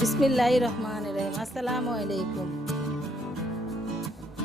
বিসমিল্লাহ রহমান রহিম আসসালামু আলাইকুম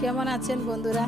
কেমন আছেন বন্ধুরা?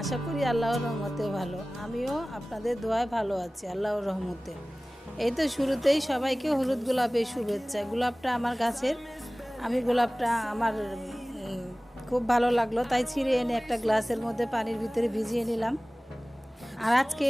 আশা করি আল্লাহর রহমতে ভালো। আমিও আপনাদের দোয়ায় ভালো আছি, আল্লাহর রহমতে। এই তো শুরুতেই সবাইকে হলুদ গোলাপের শুভেচ্ছা। গোলাপটা আমার গাছের। আমি গোলাপটা আমার খুব ভালো লাগল। তাই ছিঁড়ে এনে একটা গ্লাসের মধ্যে পানির ভিতরে ভিজিয়ে নিলাম। আর আজকে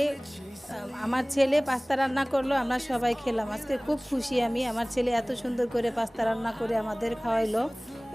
আমার ছেলে পাস্তা রান্না করল, আমরা সবাই খেলাম। আজকে খুব খুশি আমি, আমার ছেলে এত সুন্দর করে পাস্তা রান্না করে আমাদের খাওয়াইলো।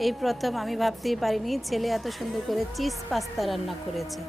এই প্রথম আমি ভাবতেই পারিনি, ছেলে এত সুন্দর করে চিজ পাস্তা রান্না করেছে।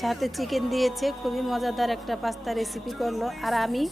সাথে চিকেন দিয়েছে, খুবই মজাদার একটা পাস্তা রেসিপি করল। আর আমি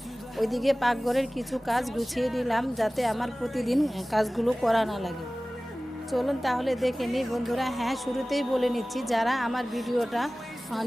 ওইদিকে পাকঘরের কিছু কাজ গুছিয়ে নিলাম, যাতে আমার প্রতিদিন কাজগুলো করা না লাগে। চলুন তাহলে দেখে নিই বন্ধুরা। হ্যাঁ শুরুতেই বলে নিচ্ছি, যারা আমার ভিডিওটা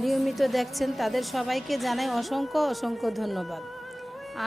নিয়মিত দেখছেন, তাদের সবাইকে জানাই অসংখ্য অসংখ্য ধন্যবাদ।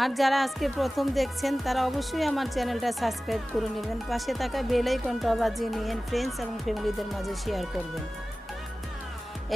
আর যারা আজকে প্রথম দেখছেন, তারা অবশ্যই আমার চ্যানেলটা সাবস্ক্রাইব করে নেবেন। পাশে থাকা বেল আইকনটা বাজিয়ে নিয়েন ফ্রেন্ডস এবং ফ্যামিলিদের মাঝে শেয়ার করবেন।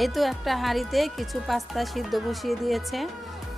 এই তো একটা হাঁড়িতে কিছু পাস্তা সিদ্ধ বসিয়ে দিয়েছে।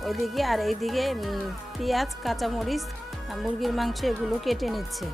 ওইদিকে আর এইদিকে পেঁয়াজ, কাঁচামরিচ, মুরগির মাংস এগুলো কেটে নিচ্ছে।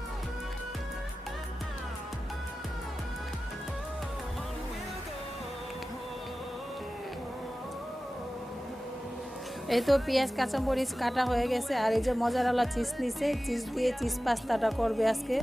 এই তো পেঁয়াজ, কাঁচামরিচ কাটা হয়ে গেছে, আর এই যে মজারালা চিজ নিছে, চিজ দিয়ে চিজ পাস্তাটা করবে আজকে।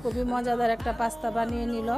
খুবই মজাদার একটা পাস্তা বানিয়ে নিল।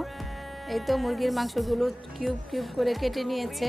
এই তো মুরগির মাংসগুলো কিউব কিউব করে কেটে নিয়েছে।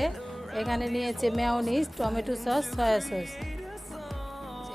এখানে নিয়েছে mayonnaise tomato sauce soy sauce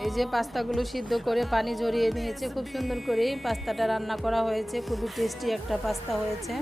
এই যে পাস্তাগুলো সিদ্ধ করে পানি ঝরিয়ে নিয়েছে, খুব সুন্দর করেই পাস্তাটা রান্না করা হয়েছে। খুবই টেস্টি একটা পাস্তা হয়েছে।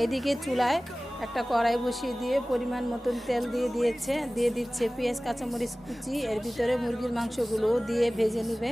এইদিকে চুলায় একটা কড়াই বসিয়ে দিয়ে পরিমাণ মতন তেল দিয়ে দিয়েছে, দিয়ে দিচ্ছে পেঁয়াজ, কাঁচামরিচ, কুচি, এর ভিতরে মুরগির মাংসগুলো দিয়ে ভেজে নেবে।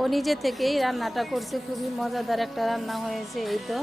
ও নিজে থেকেই রান্নাটা করছে, খুবই মজাদার একটা রান্না হয়েছে এই তো।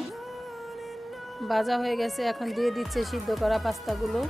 ভাজা হয়ে গেছে, এখন দিয়ে দিচ্ছে সিদ্ধ করা পাস্তাগুলো।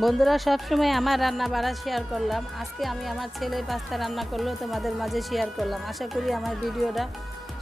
বন্ধুরা, সবসময় আমার রান্না বাড়া শেয়ার করলাম। আজকে আমি আমার ছেলে পাস্তা রান্না করল, তোমাদের মাঝে শেয়ার করলাম। আশা করি আমার ভিডিওটা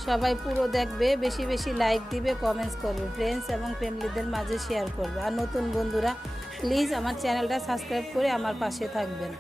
সবাই পুরো দেখবে, বেশি বেশি লাইক দিবে কমেন্টস করবে ফ্রেন্ডস এবং ফ্যামিলিদের মাঝে শেয়ার করবে। আর নতুন বন্ধুরা প্লিজ আমার চ্যানেলটা সাবস্ক্রাইব করে আমার পাশে থাকবেন।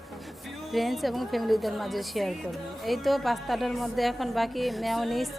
ফ্রেন্ডস এবং ফ্যামিলিদের মাঝে শেয়ার করবেন এই তো পাস্তাটার মধ্যে এখন বাকি মেয়নিস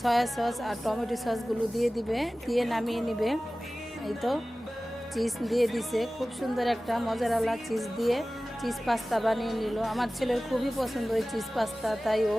সয়া সস আর টমেটো সসগুলো দিয়ে দিবে, দিয়ে নামিয়ে নিবে। এই তো। চিজ দিয়ে দিছে। খুব সুন্দর একটা মজার মজারালা চিজ দিয়ে চিজ পাস্তা বানিয়ে নিল। আমার ছেলের খুবই পছন্দ ওই চিজ পাস্তা, তাই ও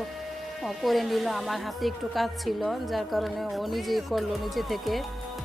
করে নিল। আমার হাতে একটু কাজ ছিল, যার কারণে ও নিজেই করল নিজে থেকে।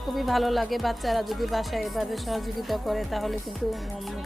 খুবই ভালো লাগে বাচ্চারা যদি বাসায় এভাবে সহযোগিতা করে, তাহলে কিন্তু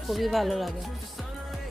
খুবই ভালো লাগে।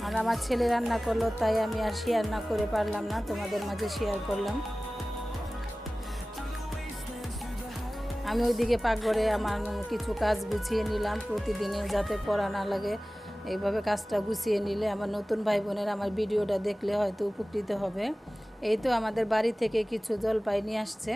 আর আমার ছেলে রান্না করল, তাই আমি আর শেয়ার না করে পারলাম না, তোমাদের মাঝে শেয়ার করলাম। আমি ওইদিকে পাকঘরে আমার কিছু কাজ গুছিয়ে নিলাম প্রতিদিনে যাতে পড়া না লাগে। এইভাবে কাজটা গুছিয়ে নিলে আমার নতুন ভাই বোনের আমার ভিডিওটা দেখলে হয়তো উপকৃত হবে। এই তো আমাদের বাড়ি থেকে কিছু জলপাই নিয়ে আসছে।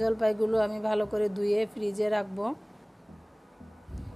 জলপাইগুলো আমি ভালো করে ধুয়ে ফ্রিজে রাখব।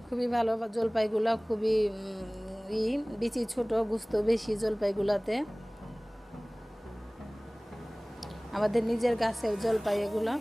খুবই ভালো জলপাইগুলো খুবই ই বিচি ছোট, গুস্ত বেশি জলপাইগুলাতে। আমাদের নিজের গাছের জলপাই এগুলো।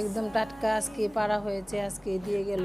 একদম টাটকা আজকে পাড়া হয়েছে, আজকে দিয়ে গেল।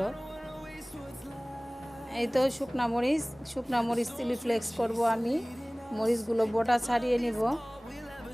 এই তো শুকনা মরিচ শুকনা মরিচ চিলি ফ্লেক্স করব আমি। মরিচগুলো বোটা ছাড়িয়ে নিব।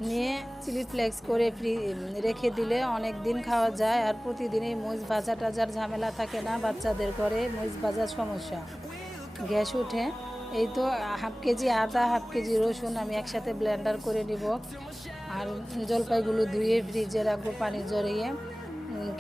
নিয়ে চিলি ফ্লেক্স করে ফ্রি রেখে দিলে অনেক দিন খাওয়া যায়। আর প্রতিদিনই মরিচ ভাজা টাজার ঝামেলা থাকে না বাচ্চাদের ঘরে, মরিচ ভাজার সমস্যা। গ্যাস উঠে এই তো হাফ কেজি আদা, হাফ কেজি রসুন আমি একসাথে ব্লেন্ডার করে নিব। আর জলপাইগুলো ধুয়ে ফ্রিজে রাখব পানি জড়িয়ে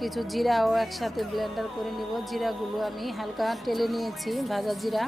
কিছু জিরাও একসাথে ব্লেন্ডার করে নিব। জিরাগুলো আমি হালকা টেলে নিয়েছি, ভাজা জিরা।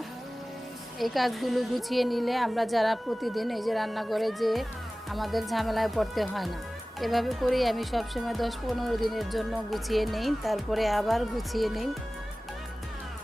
এই কাজগুলো গুছিয়ে নিলে আমরা যারা প্রতিদিন এই যে রান্নাঘরে যে আমাদের ঝামেলায় পড়তে হয় না, এভাবে করেই আমি সবসময় দশ পনেরো দিনের জন্য গুছিয়ে নেই, তারপরে আবার গুছিয়ে নিই।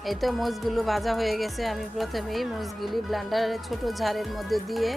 এই তো মোচগুলো ভাজা হয়ে গেছে। আমি প্রথমেই মোচগুলি ব্লান্ডারের ছোট ঝাড়ের মধ্যে দিয়ে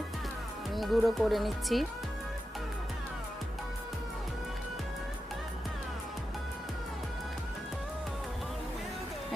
গুঁড়ো করে নিচ্ছি।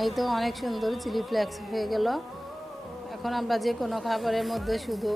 এই তো অনেক সুন্দর চিলি ফ্লেক্স হয়ে গেল। এখন আমরা যে কোনো খাবারের মধ্যে শুধু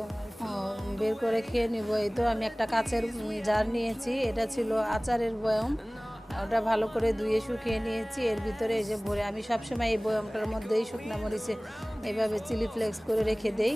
বের করে খেয়ে নিব। এই তো আমি একটা কাচের জার নিয়েছি। এটা ছিল আচারের বয়ম। ওটা ভালো করে ধুয়ে শুকিয়ে নিয়েছি। এর ভিতরে এই যে ভরে, আমি সবসময় এই বয়ামটার মধ্যেই শুকনো মরিচে এইভাবে চিলি ফ্লেক্স করে রেখে দেই।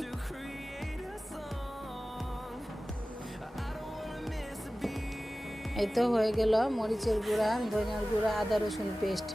এই তো হয়ে গেল মরিচের গুঁড়া, ধনিয়ার গুঁড়া, আদা রসুন পেস্ট।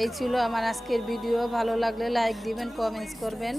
এই ছিল আমার আজকের ভিডিও। ভালো লাগলে লাইক দিবেন কমেন্টস করবেন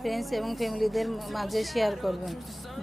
ফ্রেন্ডস এবং ফ্যামিলিদের মাঝে শেয়ার করবেন।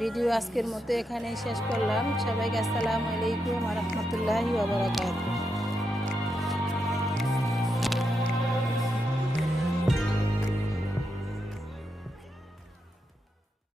ভিডিও আজকের মতো এখানেই শেষ করলাম। সবাইকে আসসালামু আলাইকুম রহমতুল্লাহি ওবরাকাতুহ